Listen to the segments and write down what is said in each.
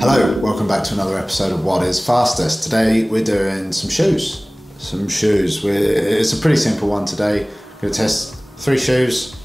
Hello, welcome back to another episode of What is Fastest. Today we're doing some shoes. Some shoes. We're, it's a pretty simple one today. We're going to test three shoes.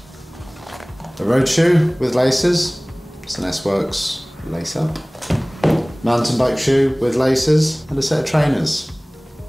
A road shoe with laces. It's an S-Works lace up. Mountain bike shoe with laces. And a set of trainers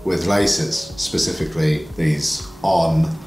with laces. Specifically these on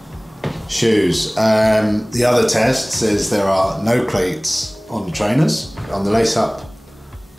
shoes. Um, the other test says there are no cleats on the trainers. On the lace up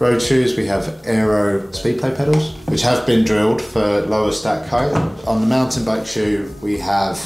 road shoes, we have Aero Speedplay pedals, which have been drilled for lower stack height. On the mountain bike shoe, we have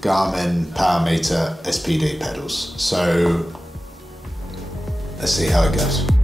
Garmin Power Meter SPD pedals. So let's see how it goes.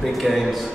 Big games.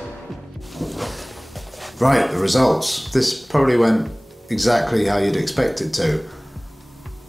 Right, the results. This probably went exactly how you'd expect it to.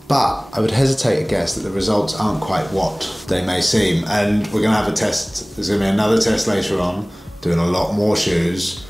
But I would hesitate to guess that the results aren't quite what they may seem. And we're going to have a test. There's going to be another test later on, doing a lot more shoes.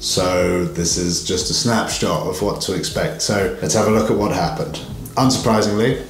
So this is just a snapshot of what to expect. So let's have a look at what happened. Unsurprisingly,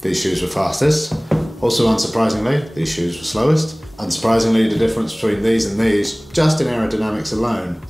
these shoes were fastest. Also unsurprisingly, these shoes were slowest. Unsurprisingly, the difference between these and these, just in aerodynamics alone,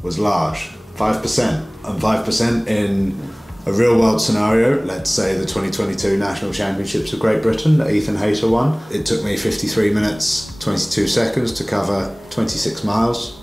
was large. 5%. And 5% in a real world scenario, let's say the 2022 National Championships of Great Britain that Ethan Hayter won. It took me 53 minutes, 22 seconds to cover 26 miles,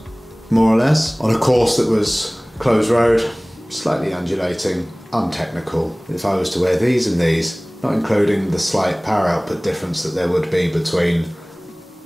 more or less, on a course that was closed road, slightly undulating, untechnical. If I was to wear these and these, not including the slight power output difference that there would be between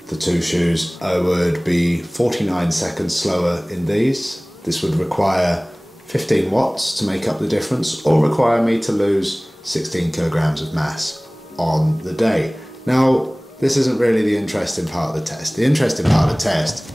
the two shoes, I would be 49 seconds slower in these. This would require 15 watts to make up the difference, or require me to lose 16 kilograms of mass on the day. Now, this isn't really the interesting part of the test. The interesting part of the test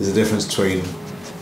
is the difference between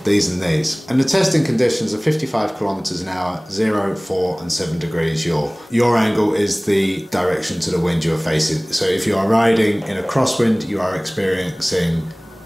these and these. And the testing conditions are 55 kilometers an hour, 0, 4, and 7 degrees yaw. Your angle is the direction to the wind you are facing. So if you are riding in a crosswind, you are experiencing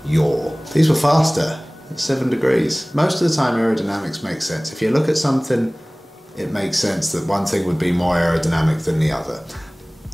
yaw. These were faster at 7 degrees. Most of the time, aerodynamics makes sense. If you look at something, it makes sense that one thing would be more aerodynamic than the other.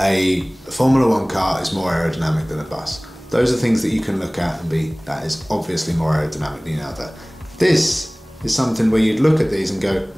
A Formula One car is more aerodynamic than a bus. Those are things that you can look at and be, that is obviously more aerodynamic than the other. This is something where you'd look at these and go,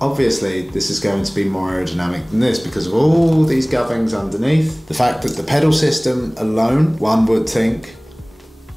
obviously this is going to be more aerodynamic than this because of all these govings underneath. The fact that the pedal system alone, one would think,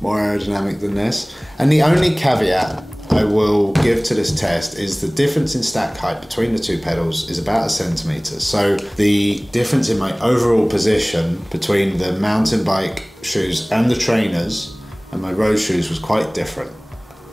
more aerodynamic than this. And the only caveat I will give to this test is the difference in stack height between the two pedals is about a centimetre. So the difference in my overall position between the mountain bike shoes and the trainers and my road shoes was quite different.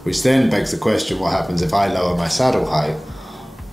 Which then begs the question what happens if I lower my saddle height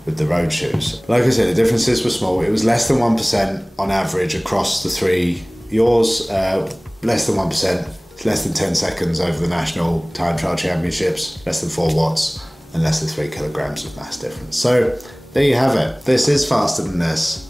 with the road shoes? Like I said, the differences were small. It was less than 1% on average across the three. Yours, uh, less than 1%. It's less than 10 seconds over the national time trial championships, less than 4 watts, and less than 3 kilograms of mass difference. So there you have it. This is faster than this,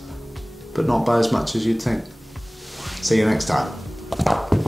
but not by as much as you'd think. See you next time.